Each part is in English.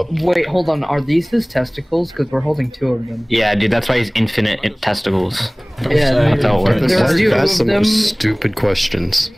up. Wait, hold on. Are these his testicles? Because we're holding two of them. Yeah, dude, that's why he's infinite in testicles. Yeah, That's how it works. There Why are do two you of ask the them. most stupid questions?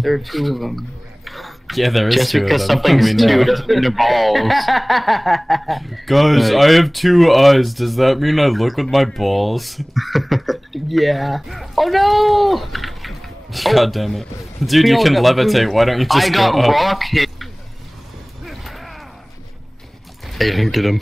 There are two of them. Yeah, there is Just two because of them. something's we know. two doesn't mean they're balls. Guys, Right. I have two eyes. Does that mean I look with my balls? yeah. Oh no! God damn it. Dude, We you can levitate. Why don't you just I got go up? rock hit. They didn't get him.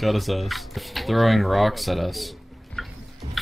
Got his ass. Throwing rocks at us.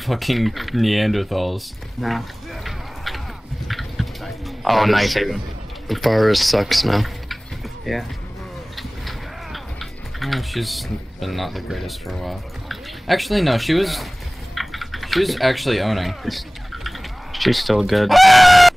Fucking Neanderthals. Nah. Oh, That nice. is- The virus sucks now. Yeah. Oh, she's been not the greatest for a while. Actually, no, she was. She was actually owning. She's still good. Alright,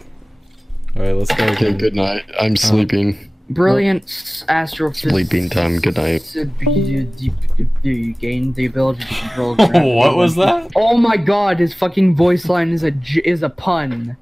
let's go Okay, good night. I'm sleeping. Brilliant s- astrophysics. Sleeping time. Good night. Gain the ability to control. gravity. what was that? Oh my god, his fucking voice line is a j- is a pun.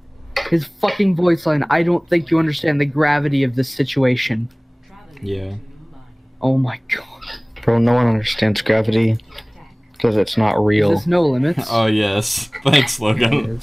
His fucking voice line. I don't think you understand the gravity of this situation. Yeah. Oh my god. Bro, no one understands gravity. Because it's not real. There's no limits. Oh, yes. Thanks, Logan.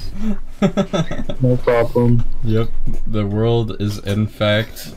No problem. yep. The world is, in fact,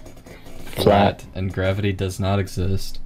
flat, and gravity does not exist.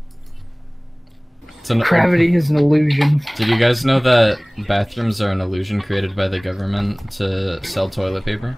It's an, Gravity is an illusion. Did you guys know that bathrooms are an illusion created by the government to sell toilet paper?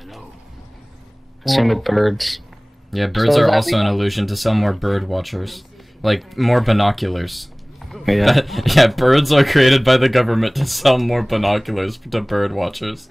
I know. Same with birds. Yeah, birds So are also an illusion to sell more bird watchers. Like, more binoculars. Yeah. yeah, birds are created by the government to sell more binoculars to bird watchers.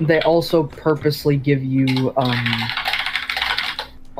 They also purposely give you um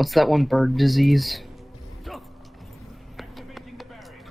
what's that one bird disease?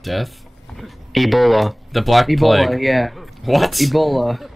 Death? Ebola. The Black Ebola, Plague. yeah. What? Ebola.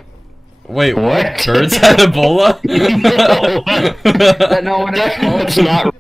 Wait, what? What? Birds had Ebola? That no one else That's not.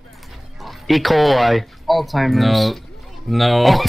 E. coli. Alzheimer's. no. No.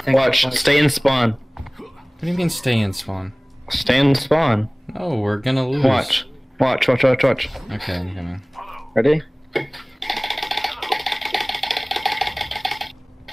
Think Watch. Stay in spawn. What do you mean stay in spawn? Stay in spawn. No, we're gonna lose. Watch. Watch. Watch. Watch. Watch. Okay, I'm coming. Ready?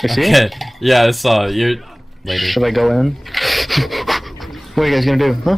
You see? Okay. Yeah, I saw it. You're later. Should I go in? what are you guys gonna do? Huh?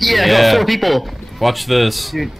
Yeah, I got four people. Watch this. Dude,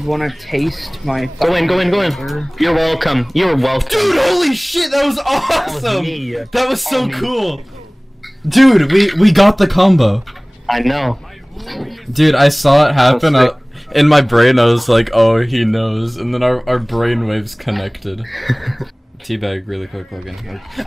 you wanna taste my Go in. Go in. Go in. fucking- You're welcome. You're welcome. Dude, holy shit, that was awesome! me. That was so All me. cool. Dude, we we got the combo. I know. Dude, I saw it happen. sick. I, in my brain, I was like, "Oh, he knows," and then our our brain waves connected. Teabag really quick, Logan.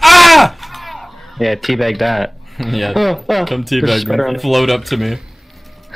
Ah! Yeah, teabag that. yeah, Oh, oh, come teabag spider on me. it. Float up to me.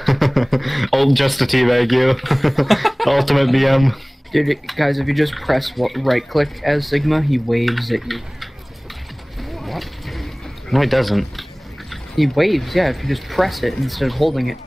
Old just a teabag you. Ultimate BM. Dude, guys, if you just press wa- right click as Sigma, he waves at you. What? No, he doesn't. He waves, yeah, if you just press it instead of holding it.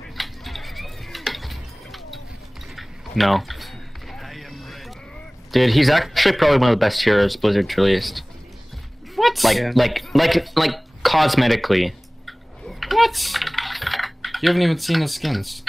No. Dude, he's actually probably one of the best heroes Blizzard's released. What? Like, Yeah. like, like, like, cosmetically. what? You haven't even seen the skins.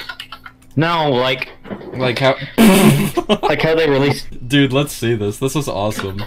No, like, Like how? like how they released. Dude, let's see this. This is awesome.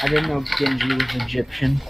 I didn't know Genji was Egyptian.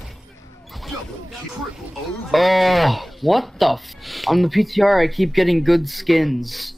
Oh, What the f- On the PTR, I keep getting good skins.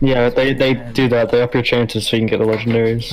yeah, they they do that. They up your chances so you can get the legendaries.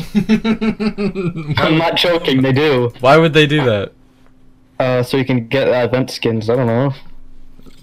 I'm not joking. They do. Why would they do that? Uh, so you can get uh, event skins. I don't know.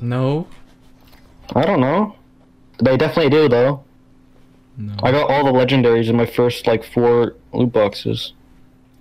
No. I don't know. They definitely do though. No. I got all the legendaries in my first like four loot boxes.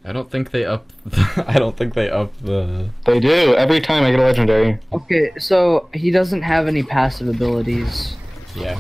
I don't think they up. The, I don't think they up the. They do every time I get a legendary. Okay, so he doesn't have any passive abilities. Yeah.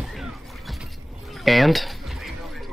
And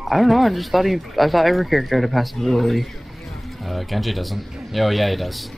I don't know, I just thought he- I thought every character had a passive ability. Uh, Genji doesn't. Oh yeah, he does.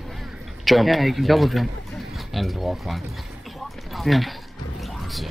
jump. Yeah, he can Yeah. double jump. And wall climb. Yeah. Let's see.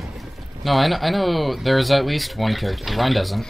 No, I know. I know. There's at least one character. Ryan doesn't.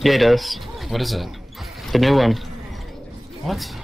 Yeah, he does. What is it? The new one. What?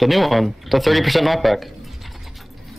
The new one. The 30% knockback.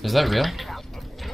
Is that real?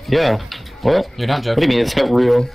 Yeah. What? You're not joking. What do you mean it's not real?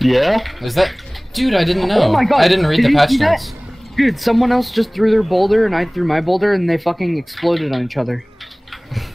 Yeah? Is that? Dude, I didn't oh know. Oh my God, I didn't read did the you patch see that? notes. Dude, someone else just threw their boulder and I threw my boulder and they fucking exploded on each other.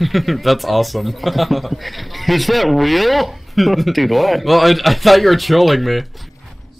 That's awesome. Is that real? Dude, what? well, I, I thought you were trolling me.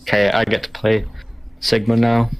Okay, I get to play Sigma now.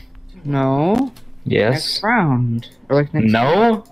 No. Yes. Next round. Or like next No? That-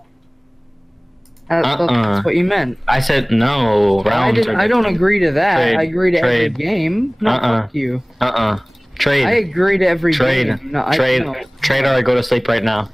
uh, that's, oh, Uh-uh. that's what you meant. I said no. I, Rounds didn't, are I don't agree to that. Trade, I agree to every game. No, Uh-uh. fuck you. Uh-uh. Trade. I agree to every Trade. game. No, I, Trade. no. Trade or I go to sleep right now.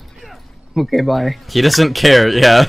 Okay, bye. He doesn't care. Yeah.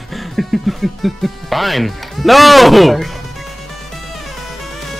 Fine. No.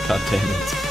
God damn it.